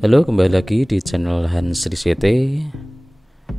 Halo, kembali lagi di channel Hans RCT.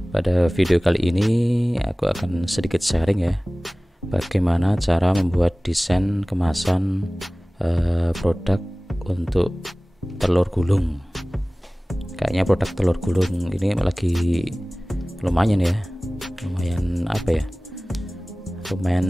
Pada video kali ini aku akan sedikit sharing ya bagaimana cara membuat desain kemasan uh, produk untuk telur gulung. Kayaknya produk telur gulung ini lagi lumayan ya. Lumayan apa ya? Lumayan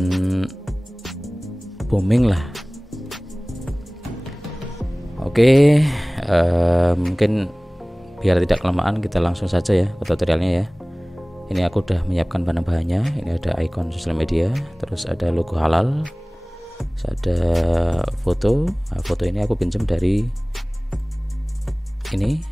booming lah. Oke, uh, mungkin biar tidak kelamaan kita langsung saja ya ke tutorialnya ya. Ini aku udah menyiapkan bahan-bahannya ini ada icon sosial media terus ada logo halal terus ada foto. Nah, foto ini aku pinjam dari ini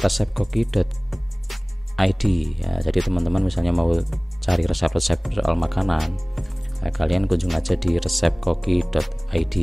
resepkoki.id ya jadi teman-teman misalnya mau cari resep-resep soal makanan nah, kalian kunjung aja di resepkoki.id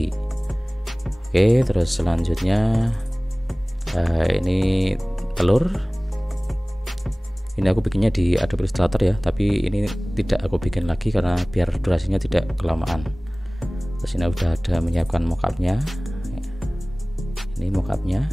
oke terus selanjutnya uh, ini telur. Ini aku bikinnya di Adobe Illustrator ya tapi ini tidak aku bikin lagi karena biar durasinya tidak kelamaan. Terus ini udah ada menyiapkan mockupnya. Ini mockupnya.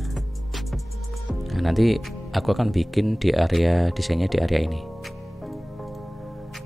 Nah nanti aku akan bikin di area desainnya di area ini.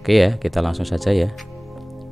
Oke ya kita langsung saja ya.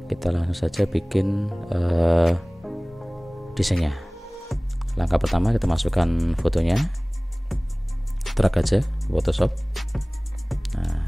Kita langsung saja bikin uh, desainnya langkah pertama kita masukkan fotonya. Drag aja Photoshop. Nah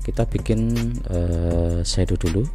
kita bikin uh, shadow dulu.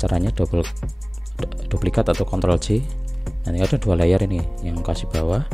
Caranya double duplikat atau Ctrl C nanti ada dua layer ini yang kasih bawah.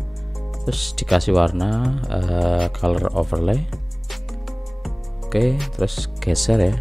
Terus dikasih warna uh, color overlay. Oke terus geser ya.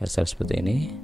Geser seperti ini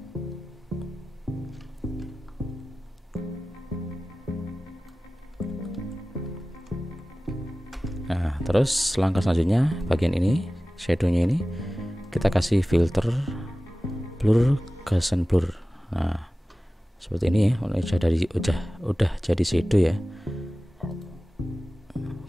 terus langkah selanjutnya bagian ini shadownya ini kita kasih filter blur gaussian blur. Nah seperti ini ya udah dari udah udah jadi shadow ya.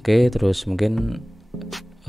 Oke terus mungkin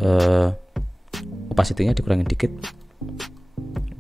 uh, opacity-nya dikurangin dikit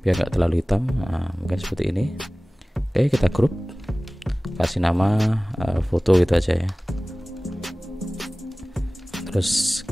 biar nggak terlalu hitam. Nah, mungkin seperti ini. Oke kita grup kasih nama uh, foto gitu aja ya. Terus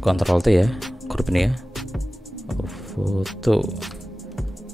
Ctrl T ya grup ini ya. Foto.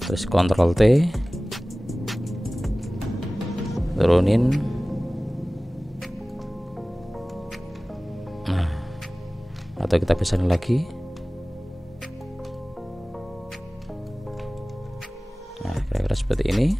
Terus Ctrl T. Turunin. Nah atau kita pesan lagi. Nah kira-kira seperti ini.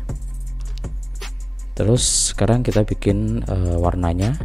Terus sekarang kita bikin uh, warnanya.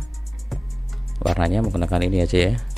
Warnanya menggunakan ini aja ya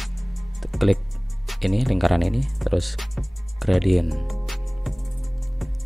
ini lingkaran ini terus gradient.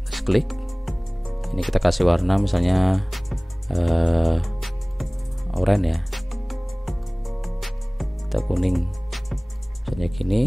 Terus klik. Ini kita kasih warna misalnya uh, oranye ya. Atau kuning. Misalnya gini.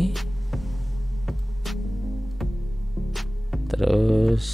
Terus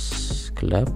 gelap.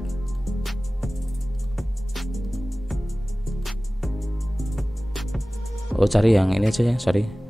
Oh cari yang ini aja ya sorry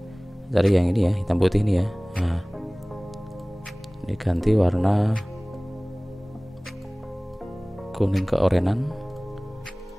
dari yang ini ya hitam putih ini ya. Nah ini ganti warna kuning ke orenan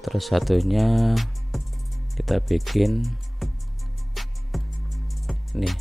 terus satunya kita bikin ini.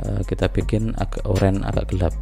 Uh, kita bikin agak oranye agak gelap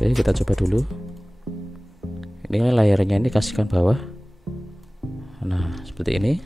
Oke kita coba dulu. Ini layarnya ini kasihkan bawah. Nah seperti ini.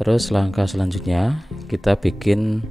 Terus langkah selanjutnya kita bikin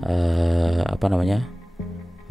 uh, apa namanya?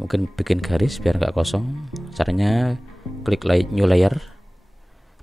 Mungkin bikin garis biar nggak kosong. Caranya klik new layer.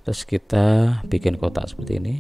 Terus kita bikin kotak seperti ini.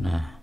Nah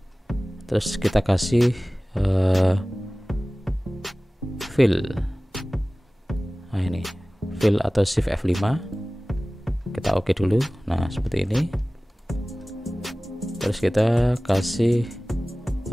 terus kita kasih uh, fill nah ini fill atau shift F5 kita oke okay dulu. Nah seperti ini. Terus kita kasih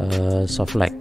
uh, soft light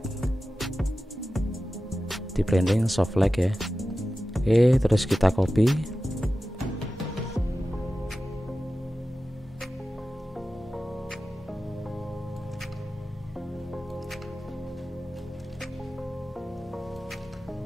di blending soft light ya. Oke terus kita copy.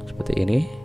Seperti ini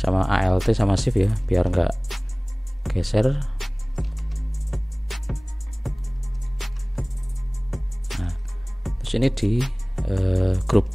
sama ALT sama shift ya biar enggak geser. Nah terus ini di uh, grup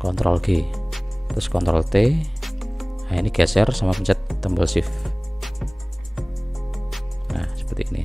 Ctrl G terus Ctrl T. Nah ini geser sama pencet tombol shift. Nah seperti ini.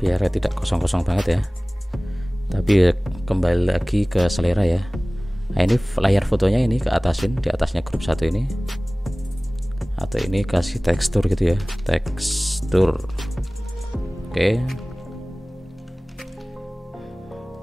Biar tidak kosong-kosong banget ya. Tapi kembali lagi ke selera ya nah ini layar fotonya ini ke atasin di atasnya grup satu ini. Atau ini kasih tekstur gitu ya tekstur. Oke.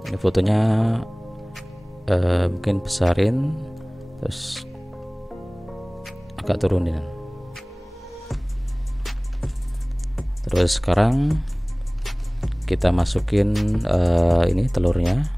Ini fotonya uh, mungkin besarin terus agak turunin. Terus sekarang kita masukin uh, ini telurnya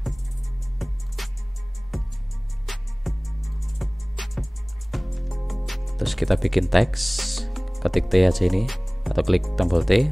terus kita bikin teks ketik T aja ini atau klik tombol T.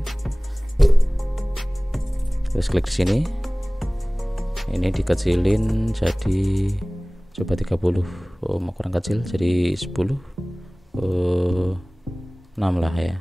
Terus klik di sini. Ini dikecilin jadi coba 30 oh mau kurang kecil jadi 10 oh, 6 lah ya.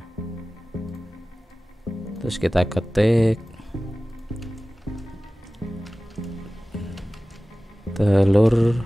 Terus kita ketik. Telur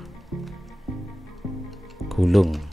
gulung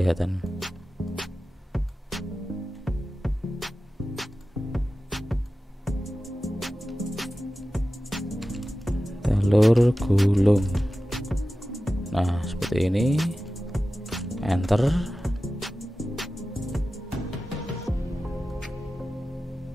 kelihatan. Telur gulung. Nah seperti ini. Enter.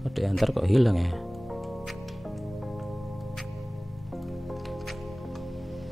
Oh, di enter kok hilang ya?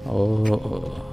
Oh bentar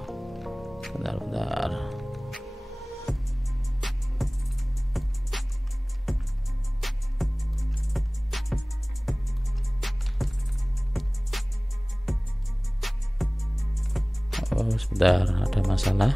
sebentar ada masalah.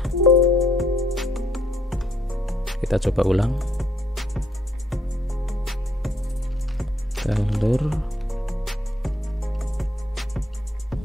Kita coba ulang. Telur.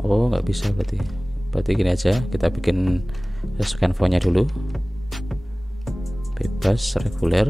Oh nggak bisa berarti. Berarti gini aja kita bikin scan fontnya dulu. Bebas reguler.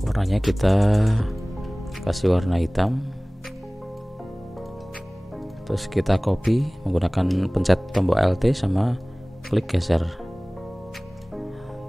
Warnanya kita kasih warna hitam terus kita copy menggunakan pencet tombol Alt sama klik geser.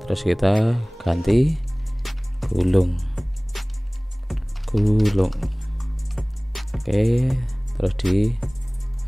Terus kita ganti gulung. Gulung. Oke terus di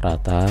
rata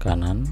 kanan.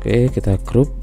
Oke kita grup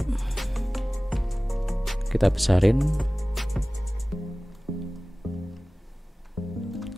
kita besarin.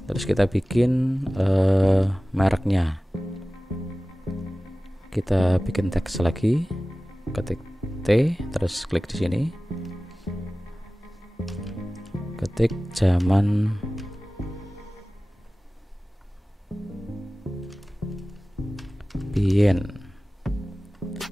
Terus kita bikin uh, mereknya. Kita bikin teks lagi ketik T terus klik di sini. Ketik zaman. Bien.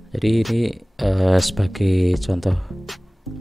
Jadi ini uh, sebagai contoh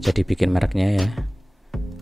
jadi bikin mereknya ya.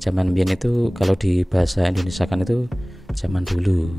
Zaman biyen itu kalau di bahasa Indonesia kan itu zaman dulu.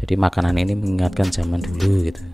Jadi makanan ini mengingatkan zaman dulu gitu.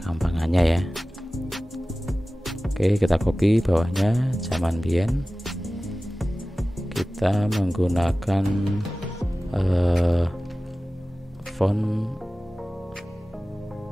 Gampangannya ya. Oke kita copy bawahnya zaman biyen kita menggunakan uh, font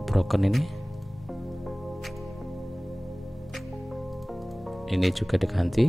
broken ini ini juga diganti.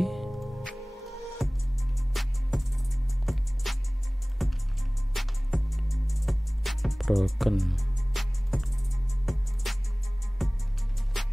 Broken.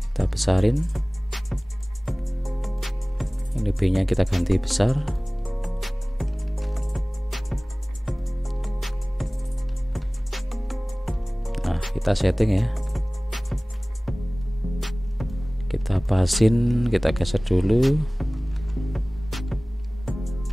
Kita besarin. Ini B nya kita ganti besar. Nah kita setting ya kita pasin kita geser dulu.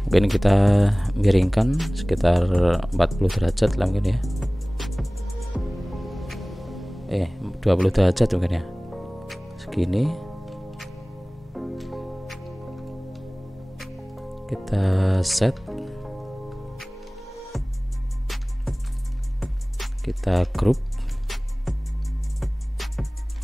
Mungkin kita miringkan sekitar 40 derajat lah mungkin ya. Eh 20 derajat mungkin ya. Segini. Kita set. Kita group.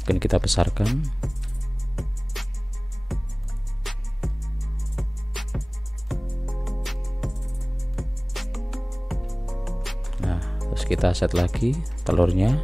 Mungkin kita besarkan terus kita set lagi telurnya.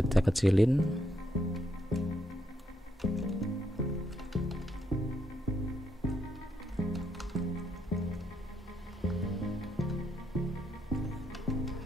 Kita kecilin.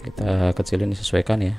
Kita kecilin disesuaikan ya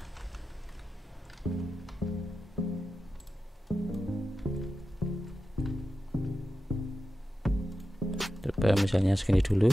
misalnya segini dulu.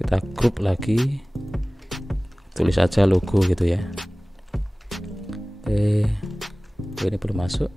Kita grup lagi. Tulis aja logo gitu ya. Oke ini belum masuk.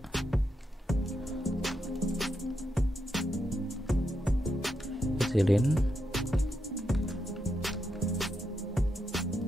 Kecilin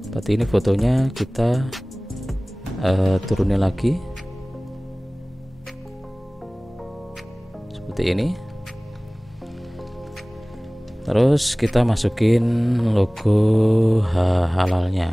seperti ini fotonya kita uh, turunin lagi. Seperti ini terus kita masukin logo halalnya.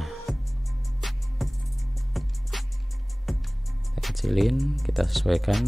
Kita kecilin kita sesuaikan.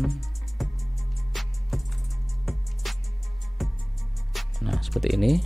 Nah seperti ini.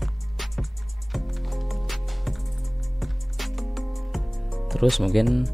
Terus mungkin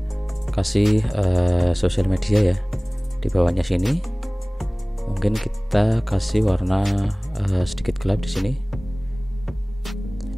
kasih uh, sosial media ya di bawahnya sini. Mungkin kita kasih warna uh, sedikit gelap di sini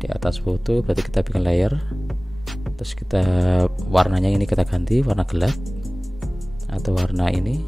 di atas foto berarti kita bikin layer. Terus kita warnanya ini kita ganti warna gelap atau warna ini.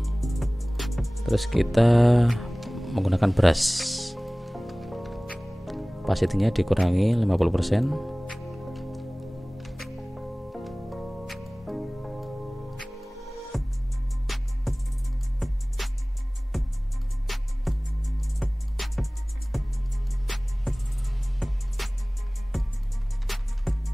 Terus kita menggunakan brush. Opacity-nya dikurangi 50%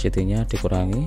terus opacity-nya dikurangi.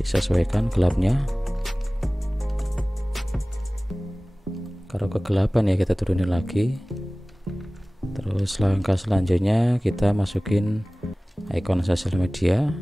Disesuaikan gelapnya. Kalau kegelapan ya kita turunin lagi. Terus langkah selanjutnya kita masukin icon sosial media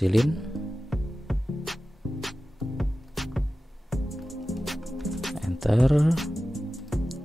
kecilin enter.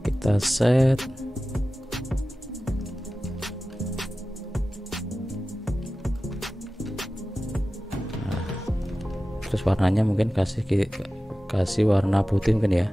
Kita set. Nah, terus warnanya mungkin kasih kasih warna putih mungkin ya.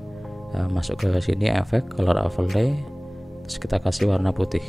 Nah, masuk ke sini efek color overlay terus kita kasih warna putih.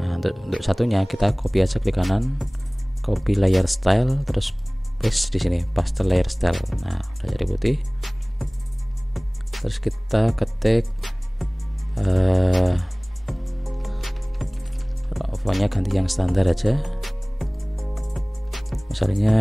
Nah untuk, untuk satunya kita copy aja klik kanan copy layer style terus paste di sini pastel layer style nah udah jadi putih terus kita ketik uh, ganti yang standar aja misalnya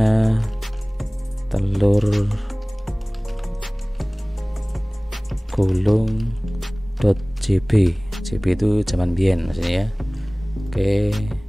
telur gulung .jb jb itu zaman bien maksudnya ya Oke. Nah.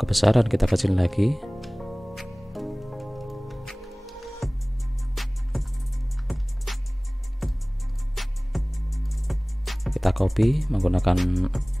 Kebesaran kita kecil lagi. Kita copy menggunakan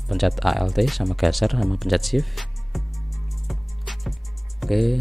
pencet ALT sama geser sama pencet shift. Oke.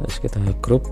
Terus kita grup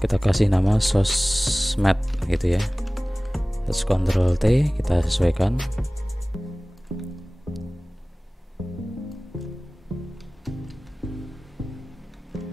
kita kasih nama sosmed gitu ya. Terus Ctrl T kita sesuaikan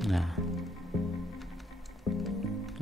nah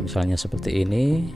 misalnya seperti ini.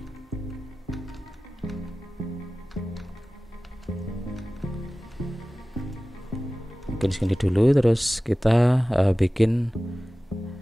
Mungkin segini dulu terus kita uh, bikin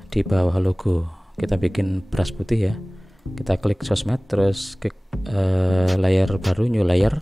di bawah logo. Kita bikin brush putih ya. Kita klik sosmed terus klik eh, uh, layer baru new layer.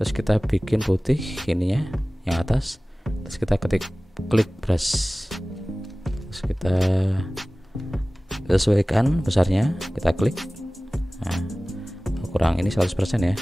Terus kita bikin putih ininya yang atas. Terus kita ketik klik brush kita sesuaikan besarnya. Kita klik. Nah kurang ini 100% ya.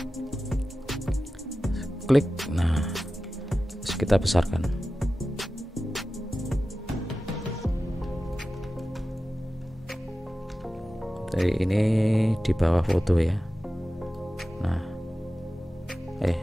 Klik. Nah terus kita besarkan. Jadi ini di bawah foto ya. Nah eh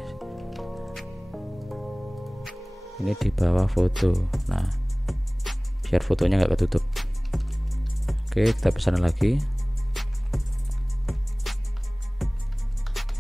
ini di bawah foto. Nah biar fotonya nggak ketutup. Oke kita pesan lagi.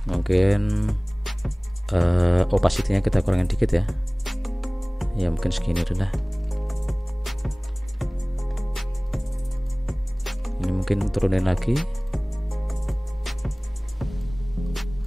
Mungkin uh, opacity-nya kita kurangin dikit ya. Ya mungkin segini lah. Ini mungkin turunin lagi.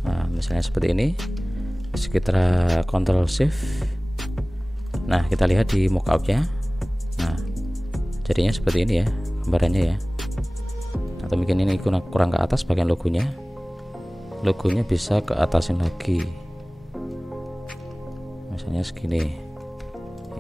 Nah misalnya seperti ini. Sekitar Ctrl Shift. Nah kita lihat di mockup-nya jadinya seperti ini ya gambarannya ya. Atau mungkin ini kurang ke atas bagian logonya. Logonya bisa ke atasin lagi. Misalnya segini.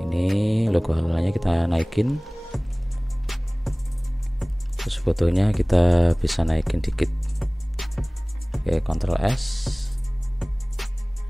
Ini logo halalnya kita naikin. Terus fotonya kita bisa naikin dikit. Oke Ctrl S.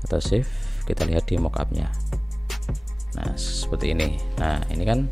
Atau Shift kita lihat di mockupnya. Nah seperti ini. Nah ini kan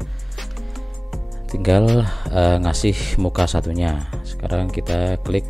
tinggal uh, ngasih muka satunya. Sekarang kita klik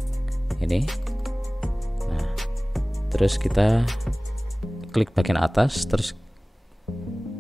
ini. Nah terus kita klik bagian atas terus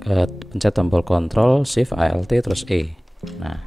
uh, pencet tombol Ctrl Shift Alt terus E. Nah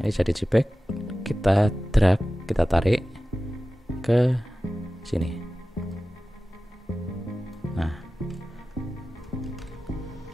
ini jadi JPEG. Kita drag kita tarik ke sini.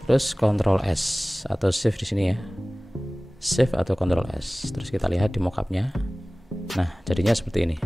Terus Ctrl S atau Shift di sini ya Shift atau Ctrl S. Terus kita lihat di mockupnya. Nah jadinya seperti ini.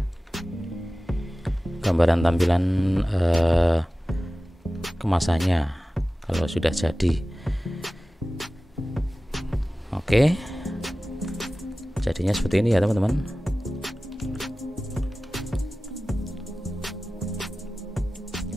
Gambaran tampilan uh, kemasannya kalau sudah jadi. Oke. Jadinya seperti ini ya teman-teman.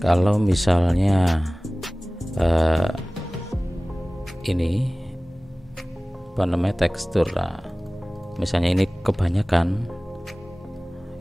Kalau misalnya uh, ini apa namanya tekstur nah, misalnya ini kebanyakan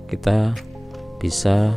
kita bisa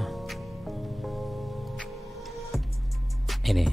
ini.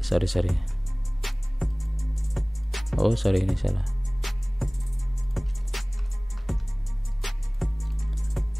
Sorry sorry. Oh sorry ini salah.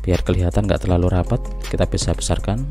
Biar kelihatan nggak terlalu rapat kita bisa besarkan.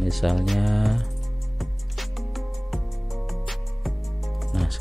Misalnya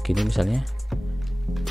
segini misalnya.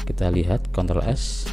Kita lihat Ctrl S.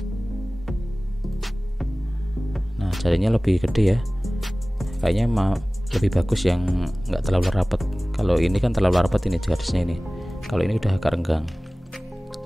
Nah jadinya lebih gede ya. Kayaknya mau lebih bagus yang nggak terlalu rapat kalau ini kan terlalu rapat ini garisnya ini. Kalau ini udah agak renggang.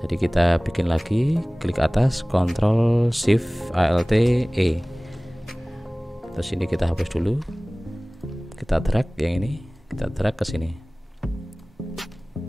Jadi kita bikin lagi klik atas Ctrl Shift Alt E. Terus ini kita hapus dulu. Kita drag yang ini kita drag ke sini.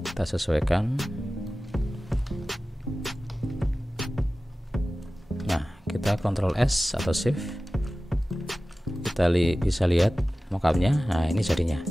Kita sesuaikan kita Ctrl S atau Shift kita li bisa lihat mockupnya nah ini jadinya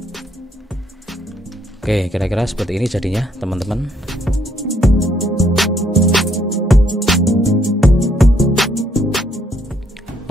oke kira-kira seperti ini jadinya teman-teman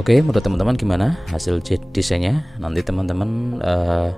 Oke, menurut teman-teman gimana hasil desainnya? Nanti teman-teman uh,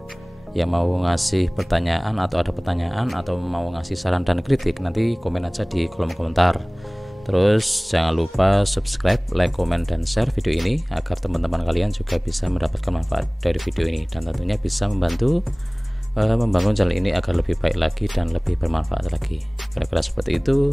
yang mau ngasih pertanyaan atau ada pertanyaan atau mau ngasih saran dan kritik nanti komen aja di kolom komentar. Terus jangan lupa subscribe, like, komen, dan share video ini agar teman-teman kalian juga bisa mendapatkan manfaat dari video ini dan tentunya bisa membantu uh, membangun channel ini agar lebih baik lagi dan lebih bermanfaat lagi. Kira-kira seperti itu.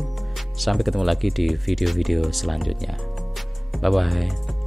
Sampai ketemu lagi di video-video selanjutnya. Bye bye.